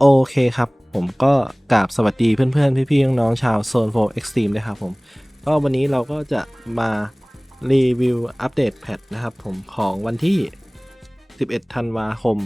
โอเคครับ ผมก็กราบสวัสดีเพื่อนๆ พี่ๆ น้องๆชาวโซน4 Extreme นะครับผม ก็วันนี้เราก็จะมารีวิวอัปเดตแพทนะครับผมของวันที่ 11 ธันวาคม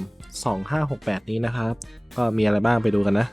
2568 นี้นะครับ ก็มีอะไรบ้างไปดูกันนะ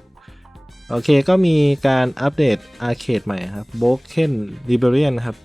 โอเคก็มีการอัปเดตอาร์เคดใหม่ครับ Broken Rebellion นะครับ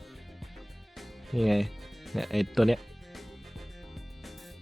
นี่ไงเนี่ยไอตัวเนี้ย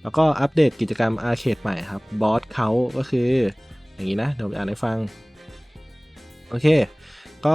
แล้วก็อัปเดตกิจกรรมอาร์เคดใหม่ครับบอสเขาก็คือ อย่างนี้นะ เดี๋ยวผมอ่านให้ฟัง โอเค ก็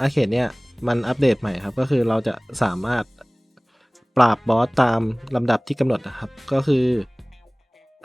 อาร์เคดเนี่ยมันอัปเดตใหม่ครับ ก็คือเราจะสามารถปราบบอสตามลำดับที่กำหนดนะครับ ก็คือ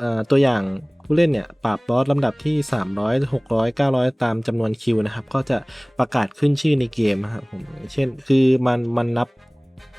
อตัวอย่างผู้เล่นเนี่ยปราบบอสลำดับที่ 300 600 900 ตามจำนวนคิวนะครับ ก็จะประกาศขึ้นชื่อในเกมนะครับผมเช่นคือมันมันนับ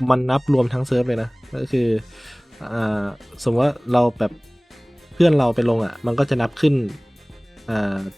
มันนับรวมทั้งเซิร์ฟเลยนะ ก็คืออสมมติว่าเราแบบเพื่อนเราไปลงอะ มันก็จะนับขึ้น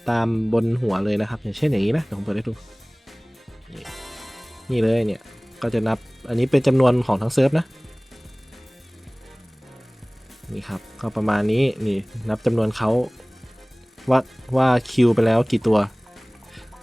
ตามบนหัวเลยนะครับ อย่างเช่นอย่างนี้นะเดี๋ยวผมเปิดให้ดูนี่นี่เลยเนี่ยก็จะนับอันนี้เป็นจำนวนของทั้งเซิร์ฟนะนี่ครับก็ประมาณนี้นี่นับจำนวนเขาว่าว่าคิวไปแล้วกี่ตัว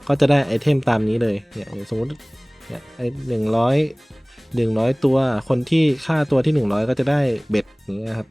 ก็จะได้ไอเทมตามนี้เลยเนี่ยสมมติเนี่ยไอหนึ่งร้อยหนึ่งร้อยตัวคนที่ค่าตัวที่หนึ่งร้อยก็จะได้เบ็ดอย่างเงี้ยครับ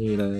นี่เลย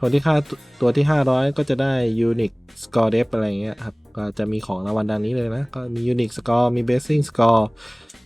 คนที่ค่าตัวที่ห้าร้อยก็จะได้ Unique Score Depth อะไรเงี้ยครับ ก็จะมีของรางวัลดังนี้เลยนะ ก็มี Unique Score มี Basing Score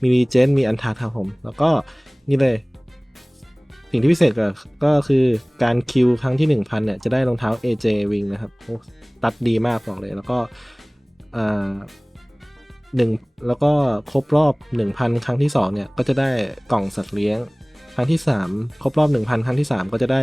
มี Regent มี Untouch ครับผม แล้วก็นี่เลย สิ่งที่พิเศษก็ก็คือการคิวครั้งที่ 1000 เนี่ย จะได้รองเท้า AJ Wing นะครับโอ้ตัดดีมากบอกเลย แล้วก็อ่าหนึ่งแล้วก็ครบรอบ 1,000 ครั้งที่ 2 เนี่ย ก็จะได้กล่องสัตว์เลี้ยง ครั้งที่ 3 ครบรอบ 1,000 ครั้งที่ 3 ก็จะได้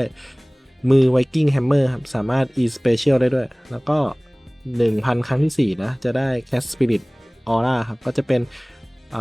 มือ Viking Hammer ครับ สามารถ E Special ได้ด้วย แล้วก็ 1,000 ครั้งที่ 4 นะ จะได้ Cat Spirit Aura ครับ ก็จะเป็นอ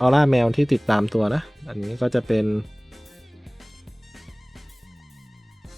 อร่าแมวที่ติดตามตัวนะ อันนี้ก็จะเป็น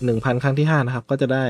1,000 ครั้งที่ 5 นะครับ ก็จะได้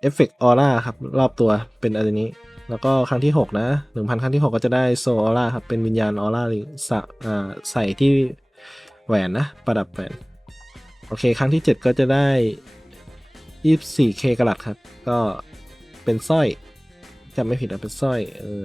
เอฟเฟกต์ออร่าครับ รอบตัวเป็นอันนี้ แล้วก็ครั้งที่ 6 นะ 1,000 ครั้งที่ 6 ก็จะได้โซออร่าครับ เป็นวิญญาณออร่าสะอ่าใส่ที่ แหวนนะ ประดับแหวน โอเค ครั้งที่ 7 ก็จะได้ 24K กะลัดครับ ก็เป็นสร้อยจำไม่ผิดนะเป็นสร้อย เออ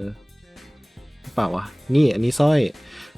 เปล่าวะนี่อันนี้สร้อย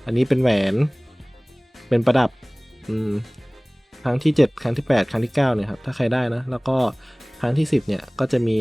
อันนี้เป็นแหวน เป็นประดับ อืม ครั้งที่ 7 ครั้งที่ 8 ครั้งที่ 9 เนี่ยครับ ถ้าใครได้นะ แล้วก็ครั้งที่ 10 เนี่ย ก็จะมี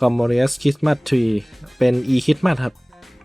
g o m o r i u s Christmas Tree เป็น e Christmas ครับ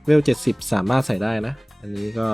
เวล 70 สามารถใส่ได้นะ อันนี้ก็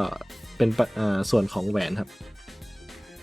เป็นส่วนของแหวนครับ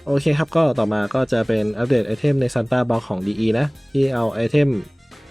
โอเคครับก็ต่อมาก็จะเป็นอัปเดตไอเทมใน Santa Box ของ DE นะ ที่เอาไอเทม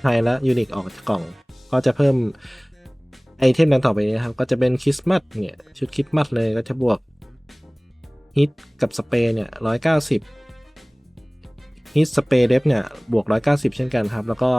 ไฮและยูนิคออกจากกล่อง ก็จะเพิ่มไอเทมดังต่อไปนี้นะครับ ก็จะเป็นคริสต์มาสเนี่ยชุดคริสต์มาสเลยก็จะบวกฮิตกับสเปรเนี่ยร้อยเก้าสิบฮิตสเปรเดฟเนี่ยบวกร้อยเก้าสิบเช่นกันครับ แล้วก็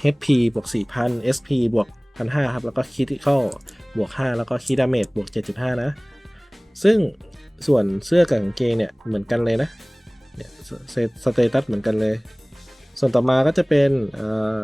HP บวกสี่พัน SP บวกพันห้าครับ แล้วก็คิทิคอลบวกห้าแล้วก็คิดาเมจบวกเจ็ดจุดห้านะ ซึ่งส่วนเสื้อกับกางเกงเนี่ยเหมือนกันเลยนะเนี่ยสสเตตัสเหมือนกันเลย ส่วนต่อมาก็จะเป็นเอ่อ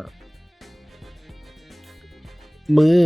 มือ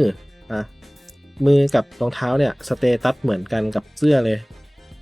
อะมือกับรองเท้าเนี่ยสเตตัสเหมือนกันกับเสื้อเลย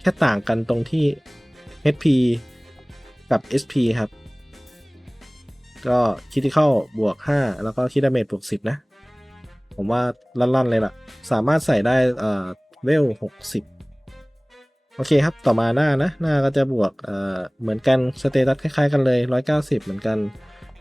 แค่ต่างกันตรงที่ HP กับ SP ครับ ก็คิดเข้าบวก 5 แล้วก็คิดาเมจบวก 10 นะ ผมว่าลั่นๆเลยล่ะ สามารถใส่ได้เอ่อเวล 60 โอเคครับ ต่อมาหน้านะ หน้าก็จะบวกเอ่อเหมือนกันสเตตัสคล้ายๆกันเลย 190 เหมือนกัน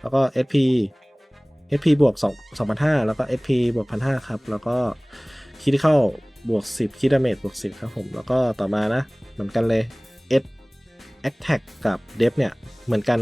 แล้วก็ SP SP บวก2 2,500 แล้วก็ SP บวก1,500 ครับ แล้วก็คิดเข้าบวก 10 คิดาเมจบวก 10 ครับผม แล้วก็ต่อมานะ เหมือนกันเลย S Attack กับ d e f เนี่ย เหมือนกัน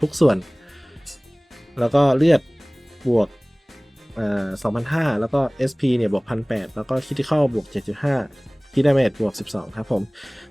ทุกส่วน แล้วก็เลือดบวกอ่า2,500 แล้วก็ SP เนี่ยบวก1,800 แล้วก็คิดเข้าบวก 7.5 คิดาเมจบวก 12 ครับผม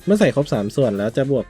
เมื่อใส่ครบ 3 ส่วนแล้วจะบวก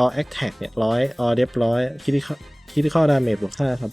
all attack เนี่ย100 all def 100คิดเข้าคิดเข้าดาเมจบวก 5 ครับ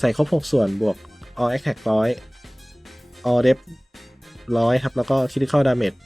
ใส่ครบ 6 ส่วนบวก all attack 100 all def 100ครับ แล้วก็ critical damage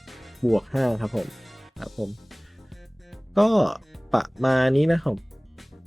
บวก 5 ครับผมครับผม ก็ประมาณนี้นะครับ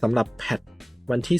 สำหรับแพทวันที่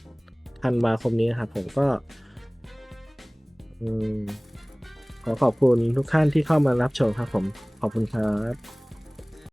11ธันวาคมนี้นะครับผมก็ อืม ขอขอบคุณทุกท่านที่เข้ามารับชมครับผม ขอบคุณครับ